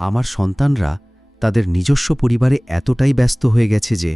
আমার সন্তানরা তাদের নিজস্ব পরিবারে এতটাই ব্যস্ত হয়ে গেছে যে,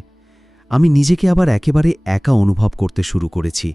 আমি নিজেকে আবার একেবারে একা অনুভব করতে শুরু করেছি।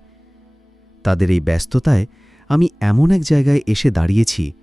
তাদের এই ব্যস্ততায় আমি এমন এক জায়গায় এসে দাঁড়িয়েছি,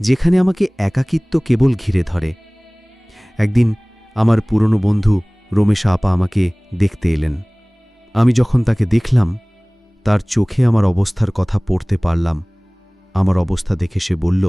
যেখানে আমাকে একাকিত্ব কেবল ঘিরে ধরে। একদিন আমার পুরনো বন্ধু রমেশা আপা আমাকে দেখতে এলেন। আমি যখন তাকে দেখলাম, তার চোখে আমার অবস্থার কথা পড়তে পারলাম। আমার অবস্থা দেখে সে বলল,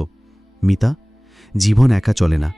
মিতা জীবন একা চলে না।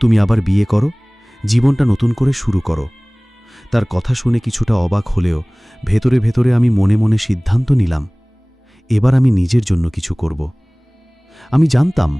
তুমি আবার বিয়ে করো, জীবনটা নতুন করে শুরু করো। তার কথা শুনে কিছুটা অবাক হলেও ভেতরে ভেতরে আমি মনে মনে সিদ্ধান্ত নিলাম, এবার আমি নিজের জন্য কিছু করব। আমি জানতাম,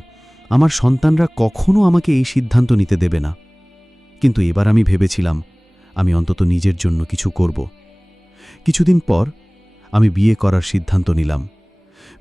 আমার সন্তানরা কখনো আমাকে এই সিদ্ধান্ত নিতে দেবে না। কিন্তু এবার আমি ভেবেছিলাম, আমি অন্তত নিজের জন্য কিছু করব। কিছুদিন পর আমি বিয়ে করার সিদ্ধান্ত নিলাম।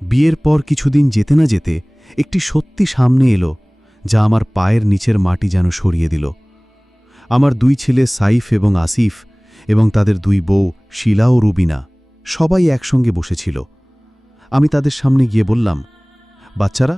বিয়ের পর কিছুদিন যেতে না যেতে একটি সত্যি সামনে এলো যা আমার পায়ের নিচের মাটি যেন সরিয়ে দিল। আমার দুই ছেলে সাইফ এবং আসিফ এবং তাদের দুই বউ শিলা ও রুবিনা সবাই একসঙ্গে বসেছিল। আমি তাদের সামনে গিয়ে বললাম, বাচ্চারা,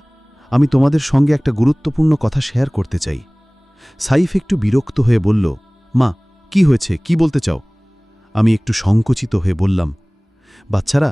আমি তোমাদের সঙ্গে একটা গুরুত্বপূর্ণ কথা শেয়ার করতে চাই। সাইফ একটু বিরক্ত হয়ে বলল, মা, কি হয়েছে? কি বলতে চাও? আমি একটু সংকুচিত হয়ে বললাম, বাচ্চারা,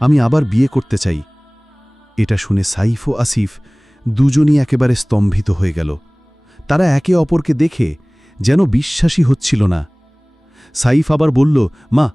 আমি আবার বিয়ে করতে চাই। এটা শুনে সাইফ ও আসিফ দুজনই একেবারে স্তম্ভিত হয়ে গেল। তারা একে অপরকে দেখে যেন বিশ্বাসী হচ্ছিল না। সাইফ আবার বলল, মা,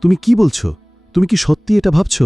তুমি কি বলছো? তুমি কি সত্যি এটা ভাবছ?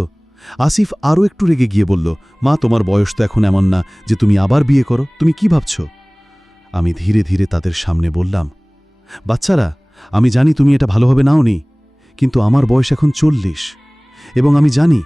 আসিফ আরও একটু রেগে গিয়ে বলল, মা, তোমার বয়স তো এখন এমন না যে তুমি আবার বিয়ে করো। তুমি কি ভাবছ? আমি ধীরে ধীরে তাদের সামনে বললাম, বাচ্চারা, আমি জানি তুমি এটা ভালোভাবে নাওনি, কিন্তু আমার বয়স এখন চল্লিশ। এবং আমি জানি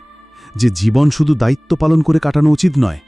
যে জীবন শুধু দায়িত্ব পালন করে কাটানো উচিত নয়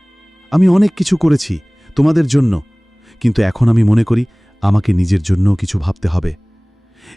আমি অনেক কিছু করেছি তোমাদের জন্য, কিন্তু এখন আমি মনে করি আমাকে নিজের জন্যও কিছু ভাবতে হবে।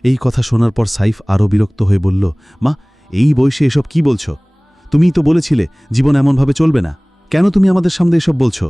এই কথা শোনার পর সাইফ আরও বিরক্ত হয়ে বলল, মা, এই বয়সে এসব কি বলছো? তুমিই তো বলেছিলে জীবন এমনভাবে চলবে না। কেন তুমি আমাদের সামনে এসব বলছো?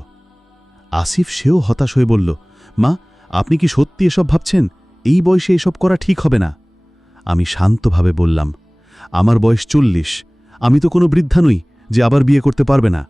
আসিফ সেও হতাশ হয়ে বলল, মা, আপনি কি সত্যি এসব ভাবছেন? এই বয়সে এসব করা ঠিক হবে না। আমি শান্তভাবে বললাম, আমার বয়স চল্লিশ, আমি তো কোনো বৃদ্ধা নই যে আবার বিয়ে করতে পারবে না।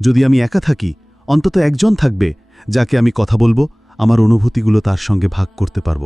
যদি আমি একা থাকি, অন্তত একজন থাকবে যাকে আমি কথা বলব, আমার অনুভূতিগুলো তার সঙ্গে ভাগ করতে পারব।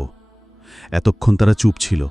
এতক্ষণ তারা চুপ ছিল,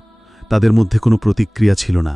তাদের মধ্যে কোনো প্রতিক্রিয়া ছিল না।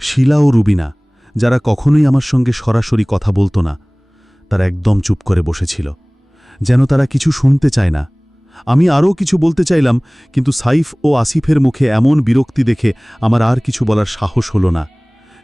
শিলা ও রুবিনা, যারা কখনোই আমার সঙ্গে সরাসরি কথা বলতো না, তারা একদম চুপ করে বসেছিল, যেন তারা কিছু শুনতে চায় না। আমি আরও কিছু বলতে চাইলাম, কিন্তু সাইফ ও আসিফের মুখে এমন বিরক্তি দেখে আমার আর কিছু বলার সাহস হলো না।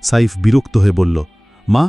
সাইফ বিরক্ত হয়ে বলল, মা,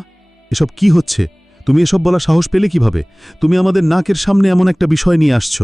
এসব কি হচ্ছে? তুমি এসব বলা সাহস পেলে কীভাবে? তুমি আমাদের নাকের সামনে এমন একটা বিষয় নিয়ে আসছ।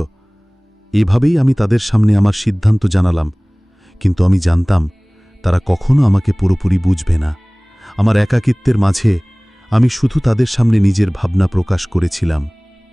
এভাবেই আমি তাদের সামনে আমার সিদ্ধান্ত জানালাম। কিন্তু আমি জানতাম, তারা কখনো আমাকে পুরোপুরি বুঝবে না। আমার একাকিত্বের মাঝে আমি শুধু তাদের সামনে নিজের ভাবনা প্রকাশ করেছিলাম।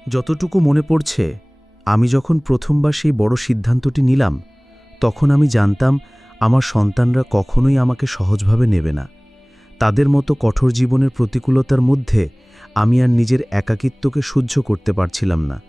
যতটুকু মনে পড়ছে, আমি যখন প্রথমবার সেই বড় সিদ্ধান্তটি নিলাম, তখন আমি জানতাম, আমার সন্তানরা কখনোই আমাকে সহজভাবে নেবে না। তাদের মতো কঠোর জীবনের প্রতিকূলতার মধ্যে আমি আর নিজের একাকিত্বকে সহ্য করতে পারছিলাম না।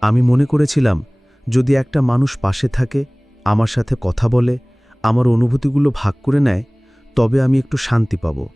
আমি মনে করেছিলাম, যদি একটা মানুষ পাশে থাকে, আমার সাথে কথা বলে, আমার অনুভূতিগুলো ভাগ করে নেয়, তবে আমি একটু শান্তি পাব।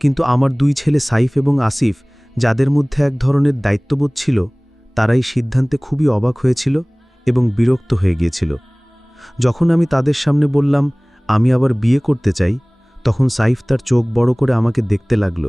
কিন্তু আমার দুই ছেলে সাইফ এবং আসিফ, যাদের মধ্যে এক ধরনের দায়িত্ববোধ ছিল, তারাই সিদ্ধান্তে খুবই অবাক হয়েছিল এবং বিরক্ত হয়ে গিয়েছিল। যখন আমি তাদের সামনে বললাম, আমি আবার বিয়ে করতে চাই তখন সাইফ তার চোখ বড় করে আমাকে দেখতে লাগল।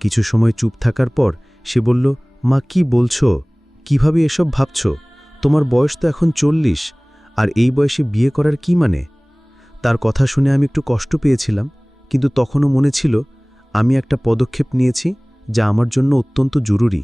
কিছু সময় চুপ থাকার পর সে বলল, মা, কি বলছো? কীভাবে এসব ভাবছ? তোমার বয়স তো এখন চল্লিশ, আর এই বয়সে বিয়ে করার কি মানে? তার কথা শুনে আমি একটু কষ্ট পেয়েছিলাম, কিন্তু তখনও মনে ছিল, আমি একটা পদক্ষেপ নিয়েছি যা আমার জন্য অত্যন্ত জরুরি।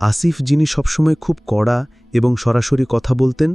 আসিফ যিনি সবসময় খুব কড়া এবং সরাসরি কথা বলতেন,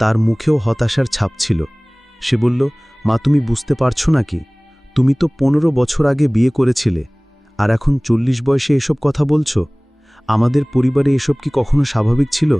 তার মুখেও হতাশার ছাপ ছিল। সে বলল, মা, তুমি বুঝতে পারছ নাকি? তুমি তো পনেরো বছর আগে বিয়ে করেছিলে, আর এখন চল্লিশ বয়সে এসব কথা বলছো? আমাদের পরিবারে এসব কি কখনো স্বাভাবিক ছিল?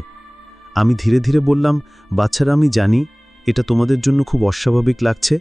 আমি ধীরে ধীরে বললাম, বাচ্চারা আমি জানি, এটা তোমাদের জন্য খুব অস্বাভাবিক লাগছে,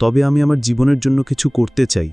তবে আমি আমার জীবনের জন্য কিছু করতে চাই।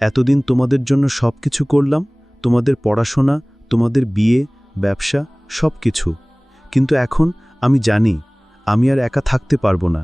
এতদিন তোমাদের জন্য সব কিছু করলাম, তোমাদের পড়াশোনা, তোমাদের বিয়ে, ব্যবসা সব কিছু কিন্তু এখন আমি জানি, আমি আর একা থাকতে পারব না।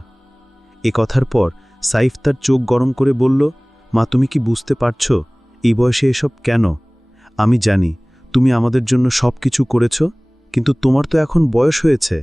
এ কথার পর সাইফ তার চোখ গরম করে বলল মা, তুমি কি বুঝতে পারছ এই বয়সে এসব কেন? আমি জানি তুমি আমাদের জন্য সব কিছু করেছ, কিন্তু তোমার তো এখন বয়স হয়েছে।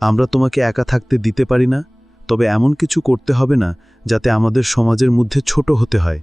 আমরা তোমাকে একা থাকতে দিতে পারি না, তবে এমন কিছু করতে হবে না যাতে আমাদের সমাজের মধ্যে ছোট হতে হয়।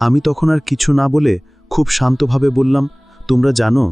আমি তখন আর কিছু না বলে খুব শান্তভাবে বললাম, তোমরা জানো,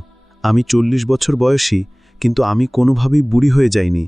আমি চল্লিশ বছর বয়সী, কিন্তু আমি কোনোভাবেই বুড়ি হয়ে যাইনি।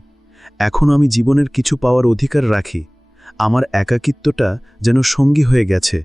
এখন আমি জীবনের কিছু পাওয়ার অধিকার রাখি। আমার একাকিত্বটা যেন সঙ্গী হয়ে গেছে।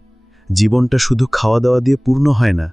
জীবনটা শুধু খাওয়া দাওয়া দিয়ে পূর্ণ হয় না,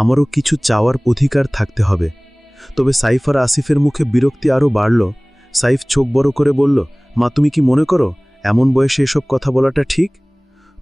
আমারও কিছু চাওয়ার অধিকার থাকতে হবে। তবে সাইফ আর আসিফের মুখে বিরক্তি আরও বাড়ল। সাইফ চোখ বড় করে বলল, মা, তুমি কি মনে করো এমন বয়সে এসব কথা বলাটা ঠিক?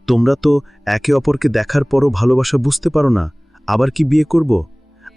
তোমরা তো একে অপরকে দেখার পরও ভালোবাসা বুঝতে পারো না, আবার কি বিয়ে করব?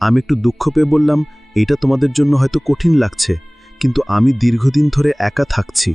আমি একটু দুঃখ পেয়ে বললাম, এটা তোমাদের জন্য হয়তো কঠিন লাগছে, কিন্তু আমি দীর্ঘদিন ধরে একা থাকছি।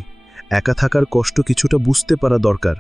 একা থাকার কষ্ট কিছুটা বুঝতে পারা দরকার।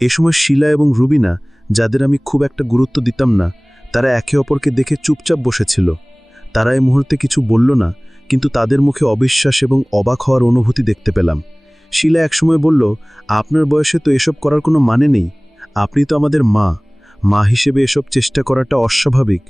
এ সময় শিলা এবং রুবিনা যাদের আমি খুব একটা গুরুত্ব দিতাম না, তারা একে অপরকে দেখে চুপচাপ বসেছিল। তারা এই মুহূর্তে কিছু বলল না, কিন্তু তাদের মুখে অবিশ্বাস এবং অবাক হওয়ার অনুভূতি দেখতে পেলাম। শিলা একসময় বলল, আপনার বয়সে তো এসব করার কোনো মানে নেই। আপনি তো আমাদের মা। মা হিসেবে এসব চেষ্টা করাটা অস্বাভাবিক।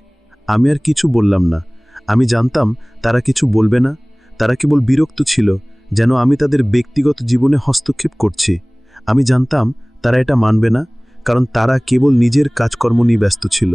আমি আর কিছু বললাম না। আমি জানতাম, তারা কিছু বলবে না। তারা কেবল বিরক্ত ছিল, যেন আমি তাদের ব্যক্তিগত জীবনে হস্তক্ষেপ করছি। আমি জানতাম, তারা এটা মানবে না। কারণ তারা কেবল নিজের কাজকর্ম নিয়ে ব্যস্ত ছিল।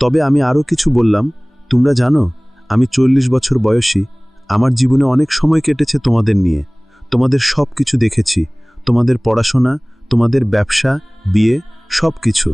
তবে আমি আরও কিছু বললাম, তোমরা জানো, আমি চল্লিশ বছর বয়সী, আমার জীবনে অনেক সময় কেটেছে তোমাদের নিয়ে। তোমাদের সব কিছু দেখেছি, তোমাদের পড়াশোনা, তোমাদের ব্যবসা, বিয়ে সব কিছু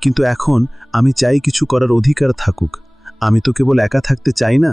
কিন্তু এখন আমি চাই কিছু করার অধিকার থাকুক। আমি তো কেবল একা থাকতে চাই না।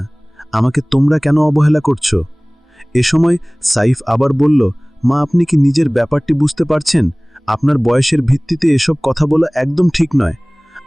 আমাকে তোমরা কেন অবহেলা করছ? এ সময় সাইফ আবার বলল, মা, আপনি কি নিজের ব্যাপারটি বুঝতে পারছেন? আপনার বয়সের ভিত্তিতে এসব কথা বলা একদম ঠিক নয়।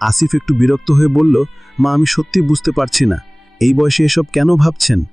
আসিফ একটু বিরক্ত হয়ে বলল, মা, আমি সত্যি বুঝতে পারছি না। এই বয়সে এসব কেন ভাবছেন?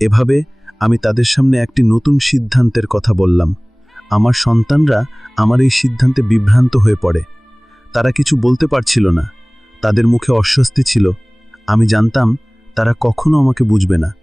এভাবে আমি তাদের সামনে একটি নতুন সিদ্ধান্তের কথা বললাম। আমার সন্তানরা আমার এই সিদ্ধান্তে বিভ্রান্ত হয়ে পড়ে। তারা কিছু বলতে পারছিল না। তাদের মুখে অস্বস্তি ছিল। আমি জানতাম, তারা কখনো আমাকে বুঝবে না।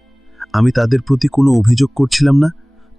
আমি তাদের প্রতি কোনো অভিযোগ করছিলাম না,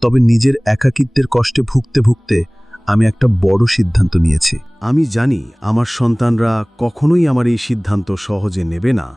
তবে নিজের একাকিত্বের কষ্টে ভুগতে ভুগতে আমি একটা বড় সিদ্ধান্ত নিয়েছি। আমি জানি আমার সন্তানরা কখনোই আমার এই সিদ্ধান্ত সহজে নেবে না,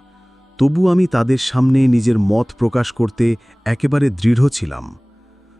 তবু আমি তাদের সামনে নিজের মত প্রকাশ করতে একেবারে দৃঢ় ছিলাম।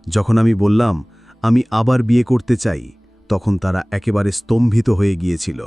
যখন আমি বললাম, আমি আবার বিয়ে করতে চাই, তখন তারা একেবারে স্তম্ভিত হয়ে গিয়েছিল।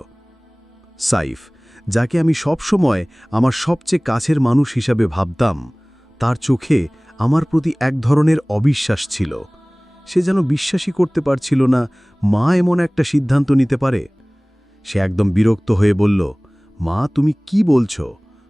সাইফ, যাকে আমি সবসময় আমার সবচেয়ে কাছের মানুষ হিসাবে ভাবতাম, তার চোখে আমার প্রতি এক ধরনের অবিশ্বাস ছিল। সে যেন বিশ্বাসই করতে পারছিল না, মা এমন একটা সিদ্ধান্ত নিতে পারে। সে একদম বিরক্ত হয়ে বলল, মা, তুমি কি বলছ?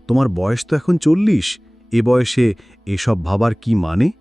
তোমার বয়স তো এখন চল্লিশ, এ বয়সে এসব ভাবার কি মানে?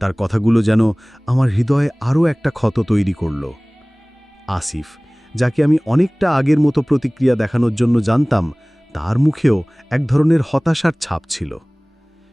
তার কথাগুলো যেন আমার হৃদয়ে আরও একটা ক্ষত তৈরি করল। আসিফ, যাকে আমি অনেকটা আগের মতো প্রতিক্রিয়া দেখানোর জন্য জানতাম, তার মুখেও এক ধরনের হতাশার ছাপ ছিল।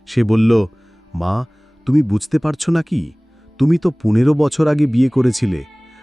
সে বলল, মা, তুমি বুঝতে পারছ না কি? তুমি তো পনেরো বছর আগে বিয়ে করেছিলে,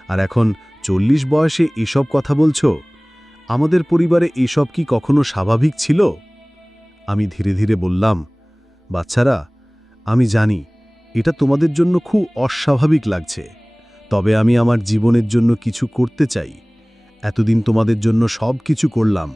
আর এখন চল্লিশ বয়সে এসব কথা বলছো? আমাদের পরিবারে এসব কি কখনো স্বাভাবিক ছিল? আমি ধীরে ধীরে বললাম, বাচ্চারা, আমি জানি, এটা তোমাদের জন্য খুব অস্বাভাবিক লাগছে, তবে আমি আমার জীবনের জন্য কিছু করতে চাই। এতদিন তোমাদের জন্য সব কিছু করলাম,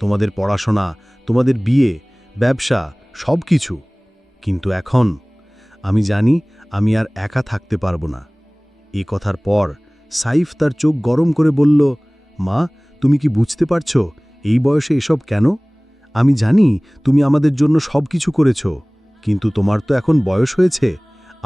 তোমাদের পড়াশোনা, তোমাদের বিয়ে, ব্যবসা, সব কিছু। কিন্তু এখন আমি জানি আমি আর একা থাকতে পারব না। এ কথার পর সাইফ তার চোখ গরম করে বলল, মা, তুমি কি বুঝতে পারছ এই বয়সে এসব কেন? আমি জানি তুমি আমাদের জন্য সব কিছু করেছ, কিন্তু তোমার তো এখন বয়স হয়েছে,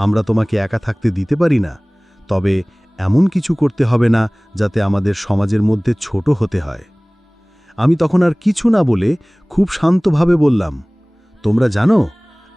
আমরা তোমাকে একা থাকতে দিতে পারি না। তবে এমন কিছু করতে হবে না যাতে আমাদের সমাজের মধ্যে ছোট হতে হয়। আমি তখন আর কিছু না বলে খুব শান্তভাবে বললাম, তোমরা জানো,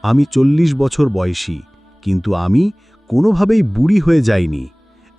আমি চল্লিশ বছর বয়সী কিন্তু আমি কোনোভাবেই বুড়ি হয়ে যাইনি।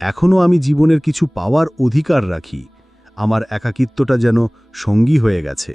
এখনও আমি জীবনের কিছু পাওয়ার অধিকার রাখি। আমার একাকিত্বটা যেন সঙ্গী হয়ে গেছে।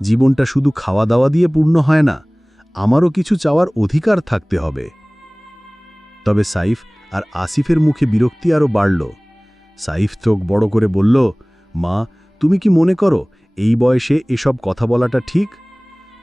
জীবনটা শুধু খাওয়া দাওয়া দিয়ে পূর্ণ হয় না, আমারও কিছু চাওয়ার অধিকার থাকতে হবে। তবে সাইফ আর আসিফের মুখে বিরক্তি আরও বাড়ল। সাইফ চোখ বড় করে বলল, মা, তুমি কি মনে করো এই বয়সে এসব কথা বলাটা ঠিক?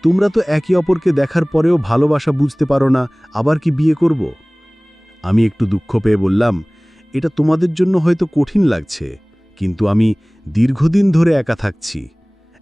তোমরা তো একে অপরকে দেখার পরেও ভালোবাসা বুঝতে পারো না, আবার কি বিয়ে করব? আমি একটু দুঃখ পেয়ে বললাম, এটা তোমাদের জন্য হয়তো কঠিন লাগছে, কিন্তু আমি দীর্ঘদিন ধরে একা থাকছি।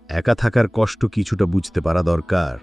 একা থাকার কষ্ট কিছুটা বুঝতে পারা দরকার।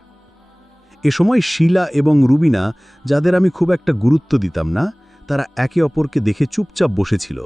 এ সময় শিলা এবং রুবিনা, যাদের আমি খুব একটা গুরুত্ব দিতাম না, তারা একে অপরকে দেখে চুপচাপ বসেছিল।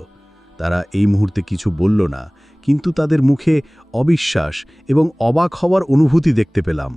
তারা এই মুহূর্তে কিছু বলল না, কিন্তু তাদের মুখে অবিশ্বাস এবং অবাক হওয়ার অনুভূতি দেখতে পেলাম।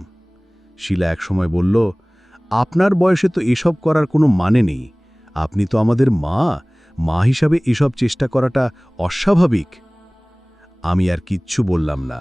শিলা একসময় বলল, আপনার বয়সে তো এসব করার কোনো মানে নেই। আপনি তো আমাদের মা। মা হিসাবে এসব চেষ্টা করাটা অস্বাভাবিক। আমি আর কিচ্ছু বললাম না।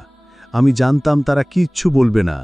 আমি জানতাম তারা কিচ্ছু বলবে না।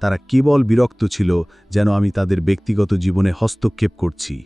তারা কেবল বিরক্ত ছিল যেন আমি তাদের ব্যক্তিগত জীবনে হস্তক্ষেপ করছি।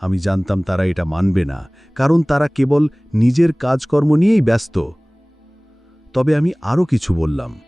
আমি জানতাম তারা এটা মানবে না, কারণ তারা কেবল নিজের কাজকর্ম নিয়েই ব্যস্ত। তবে আমি আরও কিছু বললাম।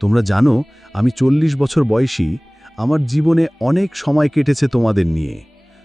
তোমরা জানো, আমি চল্লিশ বছর বয়সী, আমার জীবনে অনেক সময় কেটেছে তোমাদের নিয়ে।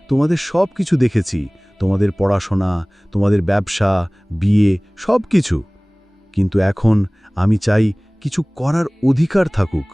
তোমাদের সব কিছু দেখেছি, তোমাদের পড়াশোনা, তোমাদের ব্যবসা, বিয়ে সব কিছু কিন্তু এখন আমি চাই কিছু করার অধিকার থাকুক।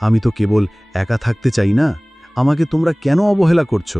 আমি তো কেবল একা থাকতে চাই না, আমাকে তোমরা কেন অবহেলা করছ?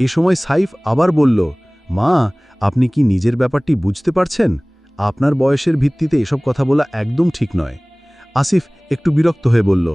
এ সময় সাইফ আবার বলল, মা, আপনি কি নিজের ব্যাপারটি বুঝতে পারছেন? আপনার বয়সের ভিত্তিতে এসব কথা বলা একদম ঠিক নয়। আসিফ একটু বিরক্ত হয়ে বলল,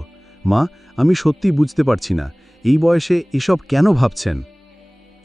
মা, আমি সত্যি বুঝতে পারছি না, এই বয়সে এসব কেন ভাবছেন?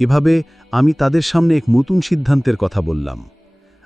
এভাবে আমি তাদের সামনে এক নতুন সিদ্ধান্তের কথা বললাম।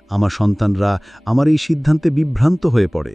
আমার সন্তানরা আমার এই সিদ্ধান্তে বিভ্রান্ত হয়ে পড়ে।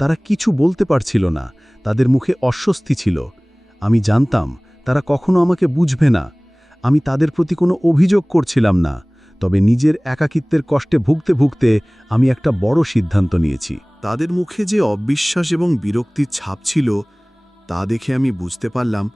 তারা কিছু বলতে পারছিল না, তাদের মুখে অস্বস্তি ছিল। আমি জানতাম, তারা কখনো আমাকে বুঝবে না। আমি তাদের প্রতি কোনো অভিযোগ করছিলাম না, তবে নিজের একাকিত্বের কষ্টে ভুগতে ভুগতে আমি একটা বড় সিদ্ধান্ত নিয়েছি। তাদের মুখে যে অবিশ্বাস এবং বিরক্তির ছাপ ছিল, তা দেখে আমি বুঝতে পারলাম,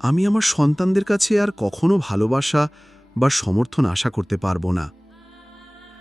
আমি আমার সন্তানদের কাছে আর কখনো ভালোবাসা বা সমর্থন আশা করতে পারব না।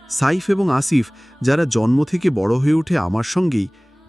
সাইফ এবং আসিফ যারা জন্ম থেকে বড় হয়ে ওঠে আমার সঙ্গেই,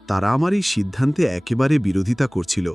তারা আমার এই সিদ্ধান্তে একেবারে বিরোধিতা করছিল।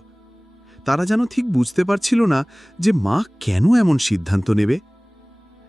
তারা যেন ঠিক বুঝতে পারছিল না যে মা কেন এমন সিদ্ধান্ত নেবে।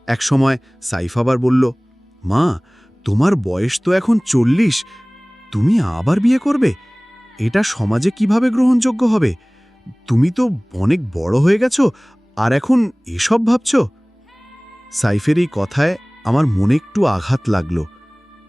একসময় সাইফ আবার বলল, মা, তোমার বয়স তো এখন চল্লিশ তুমি আবার বিয়ে করবে? এটা সমাজে কীভাবে গ্রহণযোগ্য হবে? তুমি তো অনেক বড় হয়ে গেছো, আর এখন এসব ভাবছ? সাইফের এই কথায় আমার মনে একটু আঘাত লাগল।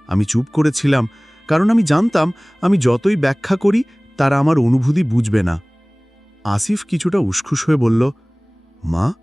আমি চুপ করেছিলাম, কারণ আমি জানতাম, আমি যতই ব্যাখ্যা করি, তারা আমার অনুভূতি বুঝবে না। আসিফ কিছুটা উসখুস হয়ে বলল, মা,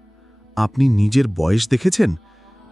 আপনি নিজের বয়স দেখেছেন?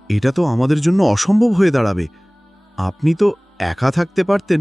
এটা তো আমাদের জন্য অসম্ভব হয়ে দাঁড়াবে। আপনি তো একা থাকতে পারতেন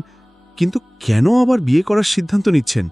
কিন্তু কেন আবার বিয়ে করার সিদ্ধান্ত নিচ্ছেন?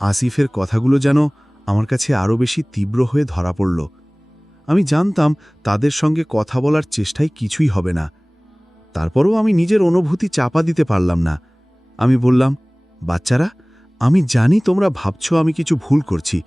আসিফের কথাগুলো যেন আমার কাছে আরও বেশি তীব্র হয়ে ধরা পড়ল। আমি জানতাম তাদের সঙ্গে কথা বলার চেষ্টায় কিছুই হবে না। তারপরও আমি নিজের অনুভূতি চাপা দিতে পারলাম না। আমি বললাম, বাচ্চারা, আমি জানি তোমরা ভাবছ আমি কিছু ভুল করছি,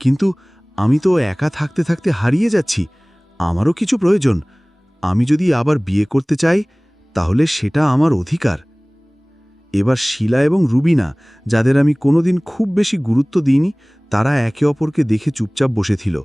কিন্তু আমি তো একা থাকতে থাকতে হারিয়ে যাচ্ছি, আমারও কিছু প্রয়োজন। আমি যদি আবার বিয়ে করতে চাই, তাহলে সেটা আমার অধিকার। এবার শিলা এবং রুবিনা, যাদের আমি কোনোদিন খুব বেশি গুরুত্ব দিইনি, তারা একে অপরকে দেখে চুপচাপ বসেছিল।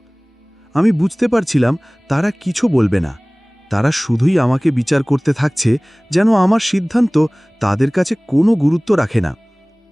আমি বুঝতে পারছিলাম তারা কিছু বলবে না। তারা শুধুই আমাকে বিচার করতে থাকছে যেন আমার সিদ্ধান্ত তাদের কাছে কোনো গুরুত্ব রাখে না।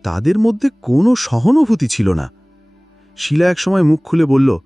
তাদের মধ্যে কোনো সহানুভূতি ছিল না। শিলা একসময় মুখ খুলে বলল,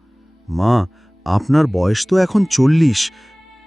মা, আপনার বয়স তো এখন চল্লিশ।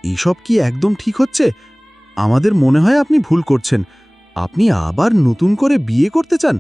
এসব কি একদম ঠিক হচ্ছে? আমাদের মনে হয় আপনি ভুল করছেন। আপনি আবার নতুন করে বিয়ে করতে চান?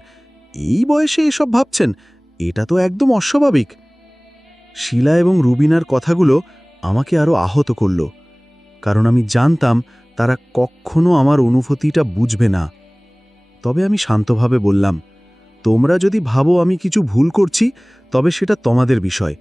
এই বয়সে এসব ভাবছেন? এটা তো একদম অস্বাভাবিক। শিলা এবং রুবিনার কথাগুলো আমাকে আরও আহত করল। কারণ আমি জানতাম তারা কখনো আমার অনুভূতিটা বুঝবে না। তবে আমি শান্তভাবে বললাম, তোমরা যদি ভাবো আমি কিছু ভুল করছি, তবে সেটা তোমাদের বিষয়।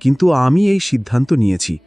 কিন্তু আমি এই সিদ্ধান্ত নিয়েছি।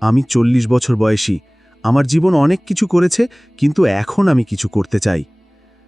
আমি চল্লিশ বছর বয়সী। আমার জীবন অনেক কিছু করেছে, কিন্তু এখন আমি কিছু করতে চাই।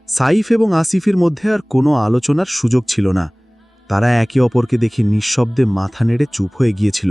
সাইফ এবং আসিফের মধ্যে আর কোনো আলোচনার সুযোগ ছিল না। তারা একে অপরকে দেখে নিঃশব্দে মাথা নেড়ে চুপ হয়ে গিয়েছিল।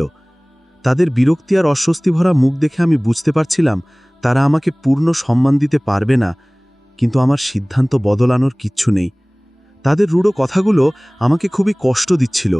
তাদের বিরক্তি আর অস্বস্তি ভরা মুখ দেখে আমি বুঝতে পারছিলাম, তারা আমাকে পূর্ণ সম্মান দিতে পারবে না, কিন্তু আমার সিদ্ধান্ত বদলানোর কিচ্ছু নেই। তাদের রূঢ় কথাগুলো আমাকে খুবই কষ্ট দিচ্ছিল,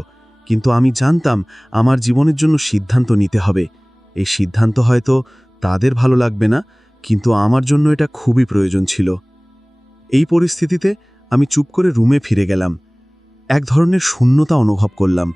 কিন্তু আমি জানতাম আমার জীবনের জন্য সিদ্ধান্ত নিতে হবে। এই সিদ্ধান্ত হয়তো তাদের ভালো লাগবে না, কিন্তু আমার জন্য এটা খুবই প্রয়োজন ছিল। এই পরিস্থিতিতে আমি চুপ করে রুমে ফিরে গেলাম। এক ধরনের শূন্যতা অনুভব করলাম।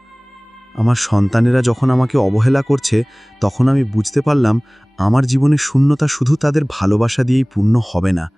আমার সন্তানেরা যখন আমাকে অবহেলা করছে, তখন আমি বুঝতে পারলাম আমার জীবনের শূন্যতা শুধু তাদের ভালোবাসা দিয়েই পূর্ণ হবে না।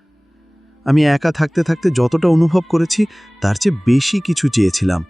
আমি একা থাকতে থাকতে যতটা অনুভব করেছি, তার চেয়ে বেশি কিছু চেয়েছিলাম।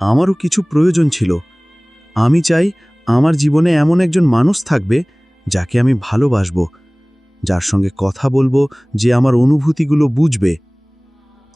আমারও কিছু প্রয়োজন ছিল। আমি চাই আমার জীবনে এমন একজন মানুষ থাকবে যাকে আমি ভালোবাসব, যার সঙ্গে কথা বলব, যে আমার অনুভূতিগুলো বুঝবে।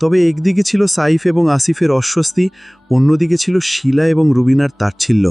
তবে একদিকে ছিল সাইফ এবং আসিফের অস্বস্তি, অন্যদিকে ছিল শিলা এবং রুবিনার তাচ্ছিল্য।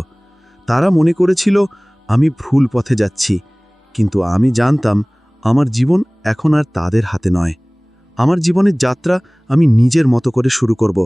তারা মনে করেছিল, আমি ভুল পথে যাচ্ছি, কিন্তু আমি জানতাম, আমার জীবন এখন আর তাদের হাতে নয়। আমার জীবনের যাত্রা আমি নিজের মতো করে শুরু করব।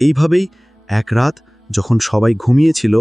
এইভাবেই এক রাত যখন সবাই ঘুমিয়েছিল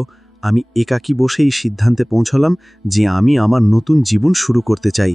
আমি একাকী বসে এই সিদ্ধান্তে পৌঁছলাম যে আমি আমার নতুন জীবন শুরু করতে চাই।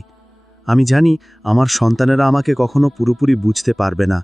আমি জানি আমার সন্তানেরা আমাকে কখনো পুরোপুরি বুঝতে পারবে না,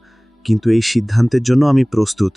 কিন্তু এই সিদ্ধান্তের জন্য আমি প্রস্তুত।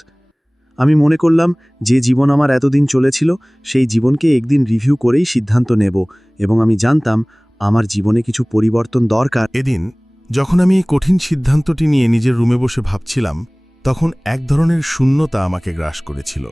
আমি মনে করলাম যে জীবন আমার এতদিন চলেছিল, সেই জীবনকে একদিন রিভিউ করেই সিদ্ধান্ত নেব এবং আমি জানতাম আমার জীবনে কিছু পরিবর্তন দরকার। এদিন যখন আমি এই কঠিন সিদ্ধান্তটি নিয়ে নিজের রুমে বসে ভাবছিলাম, তখন এক ধরনের শূন্যতা আমাকে গ্রাস করেছিল।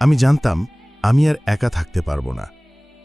আমি জানতাম আমি আর একা থাকতে পারব না।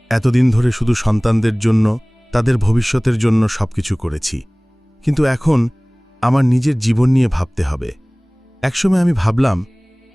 এতদিন ধরে শুধু সন্তানদের জন্য, তাদের ভবিষ্যতের জন্য সবকিছু করেছি। কিন্তু এখন আমার নিজের জীবন নিয়ে ভাবতে হবে। একসময় আমি ভাবলাম,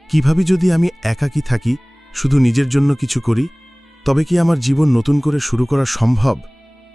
কীভাবে যদি আমি একাকী থাকি, শুধু নিজের জন্য কিছু করি, তবে কি আমার জীবন নতুন করে শুরু করা সম্ভব?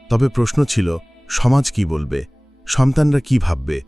তবে প্রশ্ন ছিল, সমাজ কি বলবে? সন্তানরা কি ভাববে?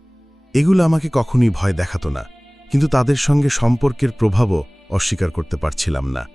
এগুলো আমাকে কখনই ভয় দেখাতো না। কিন্তু তাদের সঙ্গে সম্পর্কের প্রভাবও অস্বীকার করতে পারছিলাম না।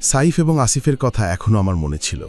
সাইফ এবং আসিফের কথা এখনও আমার মনে ছিল।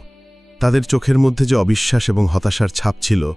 তাদের চোখের মধ্যে যে অবিশ্বাস এবং হতাশার ছাপ ছিল,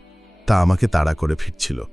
তা আমাকে তাড়া করে ফিরছিল।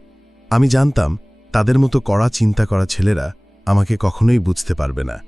আমি জানতাম, তাদের মতো কড়া চিন্তা করা ছেলেরা আমাকে কখনোই বুঝতে পারবে না।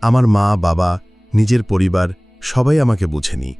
আমার মা, বাবা, নিজের পরিবার, সবাই আমাকে বুঝেনি।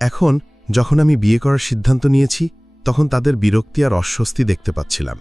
এখন, যখন আমি বিয়ে করার সিদ্ধান্ত নিয়েছি, তখন তাদের বিরক্তি আর অস্বস্তি দেখতে পাচ্ছিলাম।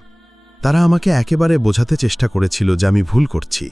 তারা আমাকে একেবারে বোঝাতে চেষ্টা করেছিল যে আমি ভুল করছি।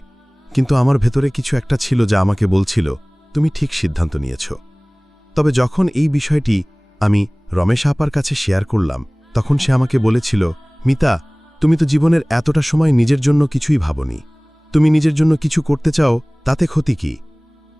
কিন্তু আমার ভেতরে কিছু একটা ছিল যা আমাকে বলছিল তুমি ঠিক সিদ্ধান্ত নিয়েছ। তবে যখন এই বিষয়টি আমি রমেশ আপার কাছে শেয়ার করলাম, তখন সে আমাকে বলেছিল, মিতা, তুমি তো জীবনের এতটা সময় নিজের জন্য কিছুই ভাবনি। তুমি নিজের জন্য কিছু করতে চাও, তাতে ক্ষতি কি?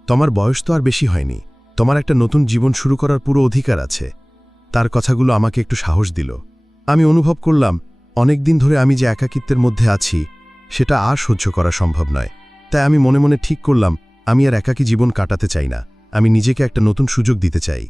তোমার বয়স তো আর বেশি হয়নি। তোমার একটা নতুন জীবন শুরু করার পুরো অধিকার আছে। তার কথাগুলো আমাকে একটু সাহস দিল। আমি অনুভব করলাম অনেক দিন ধরে আমি যে একাকিত্বের মধ্যে আছি, সেটা আর সহ্য করা সম্ভব নয়। তাই আমি মনে মনে ঠিক করলাম আমি আর একাকী জীবন কাটাতে চাই না। আমি নিজেকে একটা নতুন সুযোগ দিতে চাই।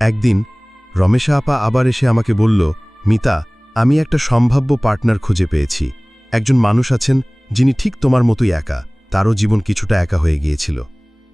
একদিন, রমেশা আপা আবার এসে আমাকে বলল, মিতা, আমি একটা সম্ভাব্য পার্টনার খুঁজে পেয়েছি। একজন মানুষ আছেন যিনি ঠিক তোমার মতোই একা। তারও জীবন কিছুটা একা হয়ে গিয়েছিল।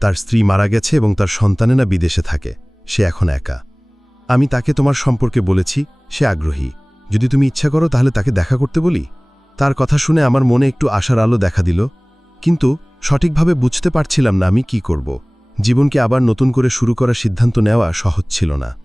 তার স্ত্রী মারা গেছে এবং তার সন্তানেরা বিদেশে থাকে। সে এখন একা। আমি তাকে তোমার সম্পর্কে বলেছি, সে আগ্রহী। যদি তুমি ইচ্ছা করো তাহলে তাকে দেখা করতে বলি? তার কথা শুনে আমার মনে একটু আশার আলো দেখা দিল। কিন্তু সঠিকভাবে বুঝতে পারছিলাম না আমি কি করব। জীবনকে আবার নতুন করে শুরু করার সিদ্ধান্ত নেওয়া সহজ ছিল না।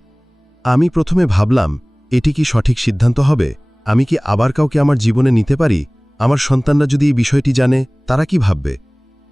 আমি প্রথমে ভাবলাম, এটি কি সঠিক সিদ্ধান্ত হবে? আমি কি আবার কাউকে আমার জীবনে নিতে পারি? আমার সন্তানরা যদি এই বিষয়টি জানে, তারা কি ভাববে?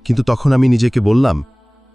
কিন্তু তখন আমি নিজেকে বললাম,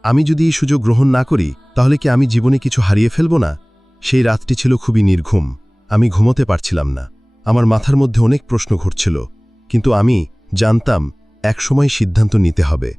আমি যদি এই সুযোগ গ্রহণ না করি, তাহলে কি আমি জীবনে কিছু হারিয়ে ফেলব না? সেই রাতটি ছিল খুবই নির্ঘুম। আমি ঘুমোতে পারছিলাম না। আমার মাথার মধ্যে অনেক প্রশ্ন ঘুরছিল। কিন্তু আমি জানতাম একসময় সিদ্ধান্ত নিতে হবে।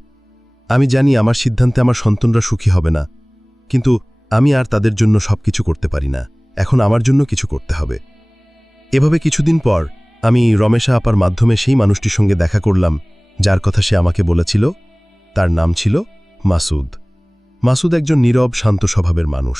আমি জানি আমার সিদ্ধান্তে আমার সন্তানরা সুখী হবে না, কিন্তু আমি আর তাদের জন্য সবকিছু করতে পারি না। এখন আমার জন্য কিছু করতে হবে। এভাবে কিছুদিন পর আমি রমেশা আপার মাধ্যমে সেই মানুষটির সঙ্গে দেখা করলাম, যার কথা সে আমাকে বলেছিল। তার নাম ছিল মাসুদ। মাসুদ একজন নীরব, শান্ত স্বভাবের মানুষ।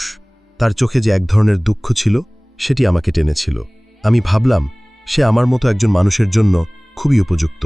তার চোখে যে এক ধরনের দুঃখ ছিল, সেটি আমাকে টেনেছিল। আমি ভাবলাম, সে আমার মতো একজন মানুষের জন্য খুবই উপযুক্ত।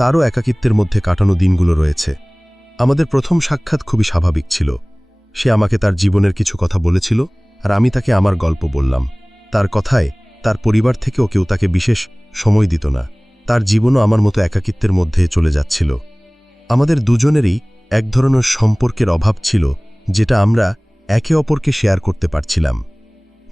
তারও একাকিত্বের মধ্যে কাটানো দিনগুলো রয়েছে। আমাদের প্রথম সাক্ষাৎ খুবই স্বাভাবিক ছিল। সে আমাকে তার জীবনের কিছু কথা বলেছিল আর আমি তাকে আমার গল্প বললাম। তার কথায় তার পরিবার থেকেও কেউ তাকে বিশেষ সময় দিত না। তার জীবনও আমার মতো একাকিত্বের মধ্যে চলে যাচ্ছিল। আমাদের দুজনেরই এক ধরনের সম্পর্কের অভাব ছিল যেটা আমরা একে অপরকে শেয়ার করতে পারছিলাম।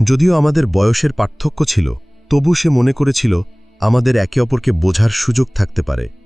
যদিও আমাদের বয়সের পার্থক্য ছিল, তবু সে মনে করেছিল আমাদের একে অপরকে বোঝার সুযোগ থাকতে পারে।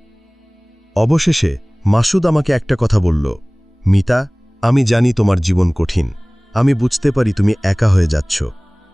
অবশেষে মাসুদ আমাকে একটা কথা বলল, মিতা, আমি জানি তোমার জীবন কঠিন। আমি বুঝতে পারি তুমি একা হয়ে যাচ্ছ।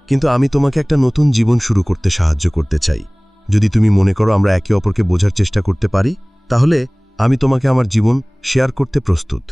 কিন্তু আমি তোমাকে একটা নতুন জীবন শুরু করতে সাহায্য করতে চাই। যদি তুমি মনে করো আমরা একে অপরকে বোঝার চেষ্টা করতে পারি, তাহলে আমি তোমাকে আমার জীবন শেয়ার করতে প্রস্তুত।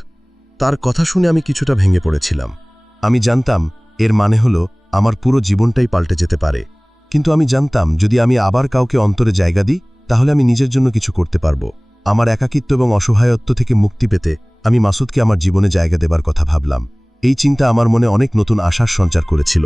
তার কথা শুনে আমি কিছুটা ভেঙে পড়েছিলাম। আমি জানতাম এর মানে হলো আমার পুরো জীবনটাই পাল্টে যেতে পারে। কিন্তু আমি জানতাম যদি আমি আবার কাউকে অন্তরে জায়গা দিই, তাহলে আমি নিজের জন্য কিছু করতে পারব। আমার একাকিত্ব এবং অসহায়ত্ব থেকে মুক্তি পেতে আমি মাসুদকে আমার জীবনে জায়গা দেবার কথা ভাবলাম। এই চিন্তা আমার মনে অনেক নতুন আশার সঞ্চার করেছিল।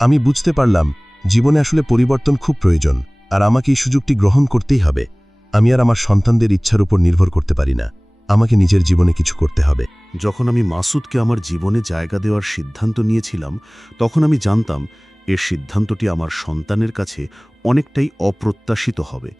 আমি বুঝতে পারলাম, জীবনে আসলে পরিবর্তন খুব প্রয়োজন, আর আমাকে এই সুযোগটি গ্রহণ করতেই হবে। আমি আর আমার সন্তানদের ইচ্ছার উপর নির্ভর করতে পারি না। আমাকে নিজের জীবনে কিছু করতে হবে। যখন আমি মাসুদকে আমার জীবনে জায়গা দেওয়ার সিদ্ধান্ত নিয়েছিলাম, তখন আমি জানতাম, এর সিদ্ধান্তটি আমার সন্তানের কাছে অনেকটাই অপ্রত্যাশিত হবে।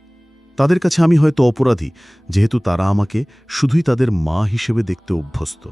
তাদের কাছে আমি হয়তো অপরাধী, যেহেতু তারা আমাকে শুধুই তাদের মা হিসেবে দেখতে অভ্যস্ত।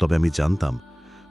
তবে আমি জানতাম,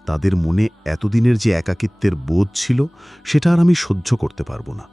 তাদের মনে এতদিনের যে একাকিত্বের বোধ ছিল, সেটা আর আমি সহ্য করতে পারব না।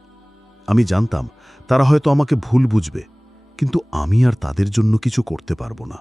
আমি জানতাম, তারা হয়তো আমাকে ভুল বুঝবে, কিন্তু আমি আর তাদের জন্য কিছু করতে পারব না।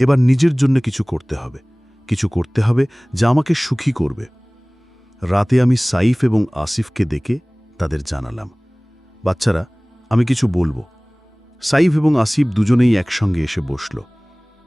এবার নিজের জন্য কিছু করতে হবে, কিছু করতে হবে যা আমাকে সুখী করবে। রাতে আমি সাইফ এবং আসিফকে ডেকে তাদের জানালাম, বাচ্চারা, আমি কিছু বলব। সাইফ এবং আসিফ দুজনেই একসঙ্গে এসে বসল।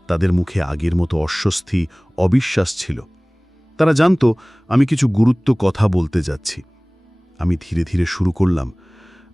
তাদের মুখে আগের মতো অস্বস্তি, অবিশ্বাস ছিল। তারা জানত, আমি কিছু গুরুত্ব কথা বলতে যাচ্ছি। আমি ধীরে ধীরে শুরু করলাম,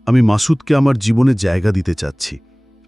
আমি মাসুদকে আমার জীবনে জায়গা দিতে চাচ্ছি,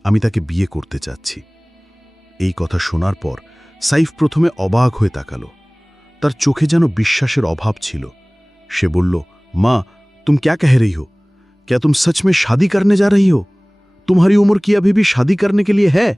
আমি তাকে বিয়ে করতে চাচ্ছি। এই কথা শোনার পর সাইফ প্রথমে অবাক হয়ে তাকাল। তার চোখে যেন বিশ্বাসের অভাব ছিল। সে বলল, মা, তুম ক্যা কহ রই হো? ক্যা তুম সচমে শাদি যা রই হো? তোমারি উমর কি আভিবি শাদি কারণে কে লিয়ে হ্যাঁ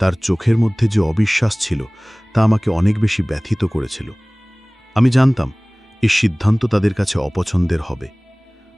তার চোখের মধ্যে যে অবিশ্বাস ছিল, তা আমাকে অনেক বেশি ব্যথিত করেছিল। আমি জানতাম, এই সিদ্ধান্ত তাদের কাছে অপছন্দের হবে।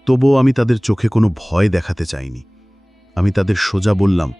তবুও আমি তাদের চোখে কোনো ভয় দেখাতে চাইনি। আমি তাদের সোজা বললাম,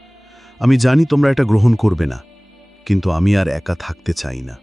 আমি জানি তোমরা এটা গ্রহণ করবে না, কিন্তু আমি আর একা থাকতে চাই না।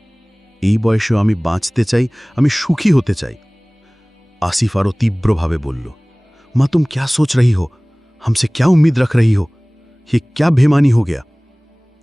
এই বয়সেও আমি বাঁচতে চাই, আমি সুখী হতে চাই। আসিফ আরও তীব্রভাবে বলল, মা, তুম ক্যা সোচ রহি হো? হামসে ক্যা উম্মিদ রাখ রহি হো হে ক্যা বেমানি হো গয়া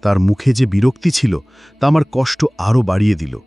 তার মুখে যে বিরক্তি ছিল তা আমার কষ্ট আরও বাড়িয়ে দিল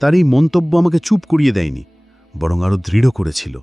তার এই মন্তব্য আমাকে চুপ করিয়ে দেয়নি বরং আরও দৃঢ় করেছিল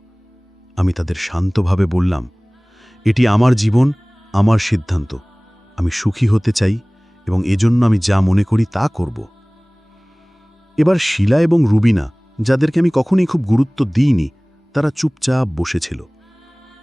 আমি তাদের শান্তভাবে বললাম এটি আমার জীবন আমার সিদ্ধান্ত আমি সুখী হতে চাই, এবং এজন্য আমি যা মনে করি তা করব। এবার শিলা এবং রুবিনা, যাদেরকে আমি কখনোই খুব গুরুত্ব দিইনি, তারা চুপচাপ বসেছিল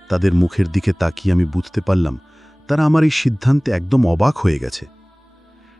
তাদের মুখের দিকে তাকিয়ে আমি বুঝতে পারলাম, তারা আমার এই সিদ্ধান্তে একদম অবাক হয়ে গেছে।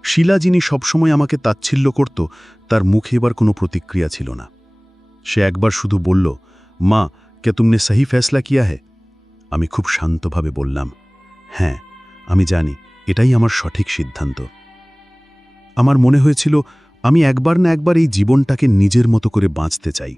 শিলা যিনি সবসময় আমাকে তাচ্ছিল্য করত, তার মুখে এবার কোনো প্রতিক্রিয়া ছিল না। সে একবার শুধু বলল, মা, কে তুমনে সহি ফেসলা কিয়া হে? আমি খুব শান্তভাবে বললাম হ্যাঁ আমি জানি, এটাই আমার সঠিক সিদ্ধান্ত। আমার মনে হয়েছিল, আমি একবার না একবার এই জীবনটাকে নিজের মতো করে বাঁচতে চাই।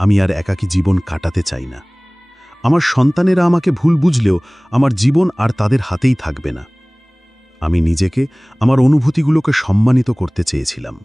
আমি আর একাকী জীবন কাটাতে চাই না। আমার সন্তানেরা আমাকে ভুল বুঝলেও আমার জীবন আর তাদের হাতেই থাকবে না। আমি নিজেকে, আমার অনুভূতিগুলোকে সম্মানিত করতে চেয়েছিলাম।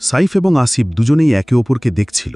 সাইফ এবং আসিফ দুজনেই একে অপরকে দেখছিল।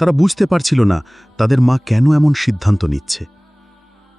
তারা বুঝতে পারছিল না তাদের মা কেন এমন সিদ্ধান্ত নিচ্ছে।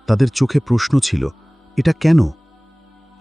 তাদের চোখে প্রশ্ন ছিল, এটা কেন?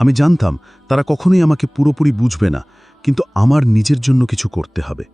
আমি জানতাম, তারা কখনোই আমাকে পুরোপুরি বুঝবে না, কিন্তু আমার নিজের জন্য কিছু করতে হবে।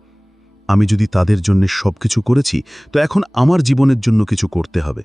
আমি যদি তাদের জন্য সব কিছু করেছি, তো এখন আমার জীবনের জন্য কিছু করতে হবে।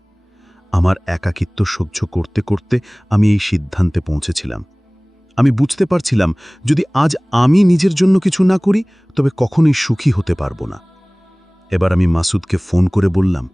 আমার একাকিত্ব সহ্য করতে করতে আমি এই সিদ্ধান্তে পৌঁছেছিলাম। আমি বুঝতে পারছিলাম, যদি আজ আমি নিজের জন্য কিছু না করি, তবে কখনোই সুখী হতে পারব না। এবার আমি মাসুদকে ফোন করে বললাম,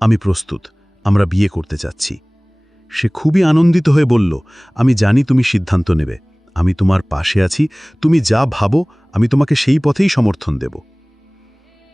আমি প্রস্তুত, আমরা বিয়ে করতে যাচ্ছি। সে খুবই আনন্দিত হয়ে বলল, আমি জানি তুমি সিদ্ধান্ত নেবে। আমি তোমার পাশে আছি, তুমি যা ভাবো, আমি তোমাকে সেই পথেই সমর্থন দেব।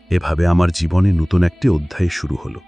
এভাবে আমার জীবনে নতুন একটি অধ্যায় শুরু হলো।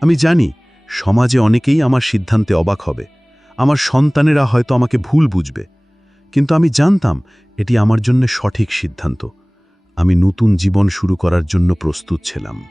আমি জানি, সমাজে অনেকেই আমার সিদ্ধান্তে অবাক হবে। আমার সন্তানেরা হয়তো আমাকে ভুল বুঝবে। কিন্তু আমি জানতাম, এটি আমার জন্য সঠিক সিদ্ধান্ত। আমি নতুন জীবন শুরু করার জন্য প্রস্তুত ছিলাম।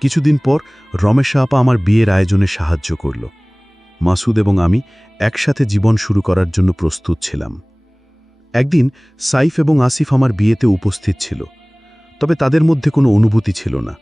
কিছুদিন পর রমেশা আপা আমার বিয়ের আয়োজনে সাহায্য করল। মাসুদ এবং আমি একসাথে জীবন শুরু করার জন্য প্রস্তুত ছিলাম। একদিন সাইফ এবং আসিফ আমার বিয়েতে উপস্থিত ছিল। তবে তাদের মধ্যে কোনো অনুভূতি ছিল না।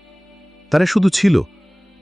তারা শুধু ছিল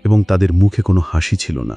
এবং তাদের মুখে কোনো হাসি ছিল না।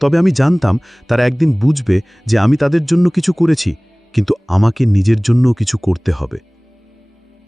তবে আমি জানতাম তারা একদিন বুঝবে যে আমি তাদের জন্য কিছু করেছি, কিন্তু আমাকে নিজের জন্যও কিছু করতে হবে।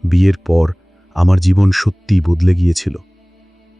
বিয়ের পর আমার জীবন সত্যিই বদলে গিয়েছিল।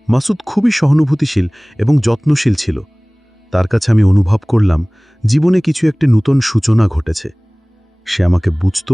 মাসুদ খুবই সহানুভূতিশীল এবং যত্নশীল ছিল। তার কাছে আমি অনুভব করলাম, জীবনে কিছু একটি নূতন সূচনা ঘটেছে। সে আমাকে বুঝত,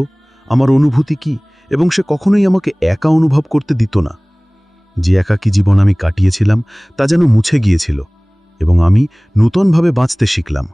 আমার অনুভূতি কি এবং সে কখনোই আমাকে একা অনুভব করতে দিত না। যে একাকী জীবন আমি কাটিয়েছিলাম, তা যেন মুছে গিয়েছিল এবং আমি নূতনভাবে বাঁচতে শিখলাম।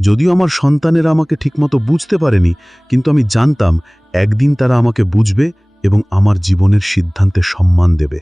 যদিও আমার সন্তানেরা আমাকে ঠিকমতো বুঝতে পারেনি, কিন্তু আমি জানতাম একদিন তারা আমাকে বুঝবে এবং আমার জীবনের সিদ্ধান্তে সম্মান দেবে।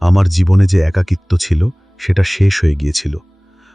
আমার জীবনে যে একাকিত্ব ছিল, সেটা শেষ হয়ে গিয়েছিল।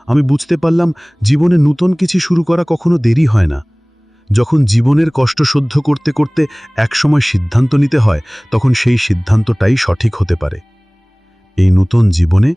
আমি বুঝতে পারলাম, জীবনে নূতন কিছু শুরু করা কখনো দেরি হয় না। যখন জীবনের কষ্ট সহ্য করতে করতে একসময় সিদ্ধান্ত নিতে হয়, তখন সেই সিদ্ধান্তটাই সঠিক হতে পারে। এই নতুন জীবনে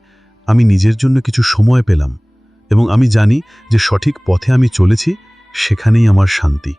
আমি নিজের জন্য কিছু সময় পেলাম এবং আমি জানি যে সঠিক পথে আমি চলেছি, সেখানেই আমার শান্তি।